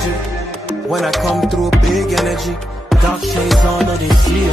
magic. When I come through, big energy. Dark shades on, no they see.